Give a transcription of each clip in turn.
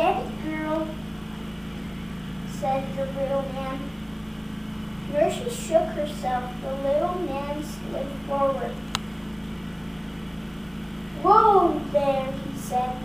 Steady, girl, said the little man. Mercy shook herself. The little man slid forward. Whoa there, he said.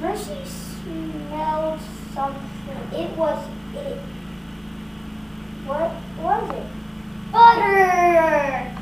Mercy smelled something. It was it. What was it? Butter!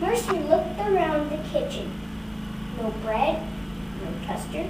Mercy looked around the kitchen. No bread, no custard,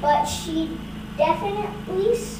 but she definitely.